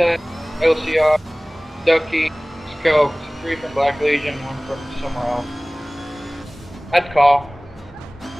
Tech, LCR, Ducky, Scope, three from Black Legion, one from somewhere else. I'd call.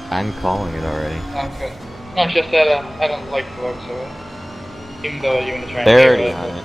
I'm calling it already. Sounds good. No, it's just that uh, I don't like the looks of it. Even though you want to try and They're get already it. on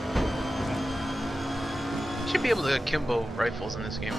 it. Should be able to kimbo rifles in this game.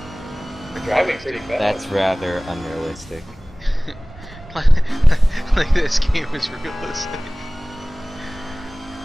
They're driving pretty fast. That's rather unrealistic. like this game is realistic.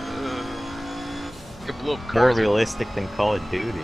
Uh, could blow up More realistic than Call of Duty.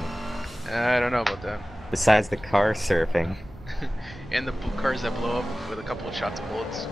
Uh, I don't know about that. Besides the car surfing. And the cars that blow up with a couple of shots of bullets.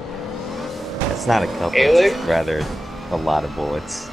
It's not a couple, Alien? it's rather a lot of bullets.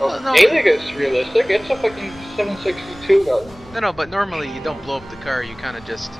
Oh, Well, no. A-League is realistic. It's a fucking 762 gun. No, no, but normally you don't blow up the car. You kind of just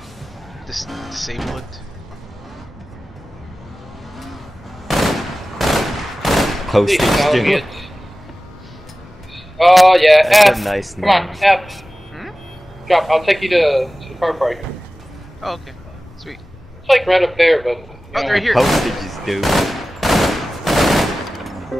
dis- disable it. Postage Please Oh yeah, That's F. a nice Come on, name. F. Hmm? Drop. I'll take you to, to the car park. Oh, okay. Sweet. It's like right up there, but. you Oh, know. they're here. Postages, dude.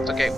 It's okay.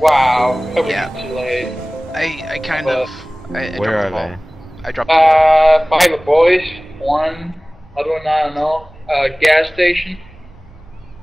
Wow, probably Yeah. too late. I, I kind But- of. I, I Where are the ball. they? I dropped the ball. Uh, by the boys, one. Other one, I don't know. Uh, gas station.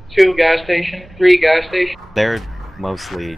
Two gas station. Three gas station. They're mostly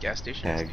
gas station. tagged.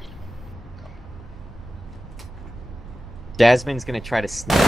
Jasmine's gonna try to sneak. I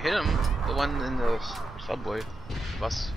hit him. The one in the subway. Bus.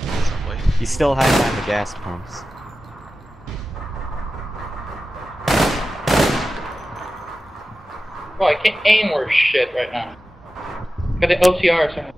Subway. He's still hiding behind the gas pumps. Oh, I can't aim worth shit right now. Got the OCR or something.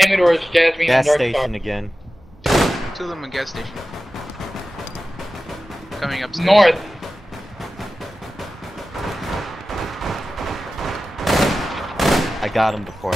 Aiming towards Jasmine Gas and Dark station again. Two of them in gas station. Coming up. North. I got him before.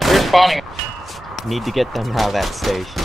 They're spawning. Need to get them out of that station.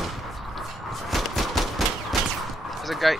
There's a guy.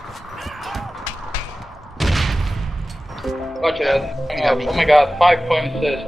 Watch it. Ed. Oh my god, five point assist.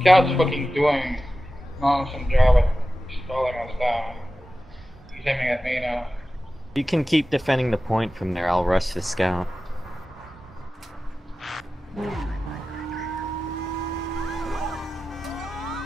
Scout's fucking doing an awesome job at stalling us down. He's aiming at me now. You can keep defending the point from there. I'll rush the scout.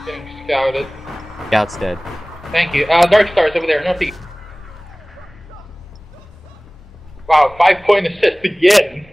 Getting scouted. Scout's dead. Thank you. Uh, Dark Star's over there, northeast. Wow, five point assist again.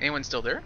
Anyone still there?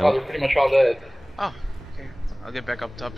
Oh, they're pretty much all dead. Oh, okay. I'll get back up top.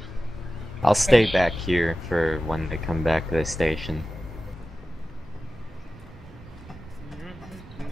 I'll stay back here for when they come back to the station.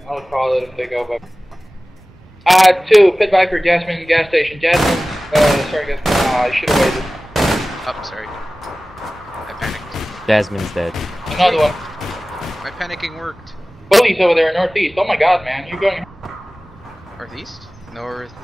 I'll call it if they go back. Uh, two, Pit Viper, Jasmine, gas station. Jasmine, uh, sorry guys, uh, I should have waited. Up, sorry. I panicked. Jasmine's dead. Another one. My panicking worked. Bullies over there, northeast. Oh my god, man, you're going. Northeast? Northeast.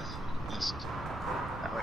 That way.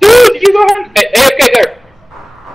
Dude, you go ahead. Hey, hey, okay, there.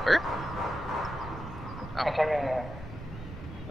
Where? I'm Oh, talking, uh,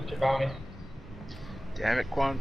Mr. Bounty. damn it, Kwan.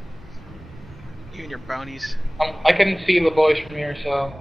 You and your bounties. Um, I couldn't see the boys from here, so.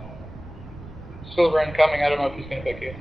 Silver incoming, I don't know if he's gonna pick you.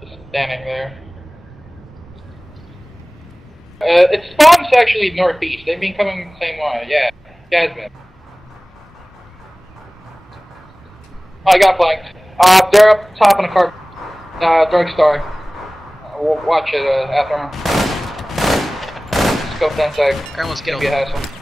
Just standing there. Uh, it spawns actually northeast. They've been coming the same way, yeah. Jasmine. Oh, I got flanked. Uh, they're up top on the car. Uh, Dark Star. Uh, w- watch it, uh, after Scope 10 sec. I almost Gonna killed be a him. hassle.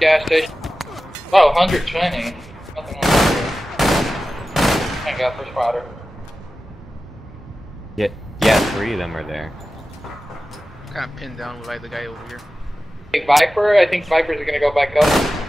Gas station. Oh, 120. Nothing wrong here. Thank God for spotter. Yeah, yeah, three of them are there. Kind of pinned down by the guy over here. Hey, Viper, I think Vipers are gonna go back up.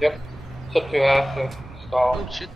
Yep. It's up to us to stall. Oh shit.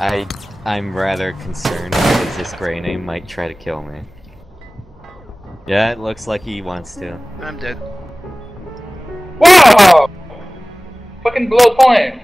I, I'm rather concerned because this gray name might try to kill me. Yeah, it looks like he wants to. I'm dead. Wow! Fucking below point.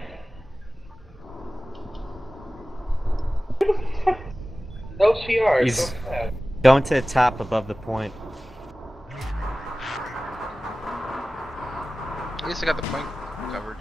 LCR. He's- So sad. Going to the top above the point. At least I got the point covered.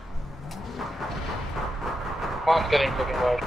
Juan's getting freaking low.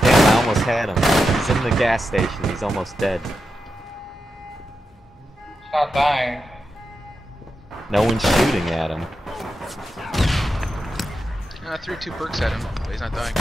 Damn, I almost had him. He's in the gas station. He's almost dead. It's not dying. No one's shooting at him. I threw two percs at him, but he's not dying.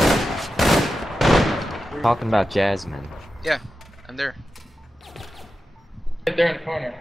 Talking about Jasmine. Yeah, I'm there. Right there in the corner.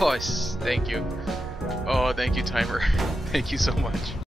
Oh, thank you. Oh, thank you, timer. thank you so much.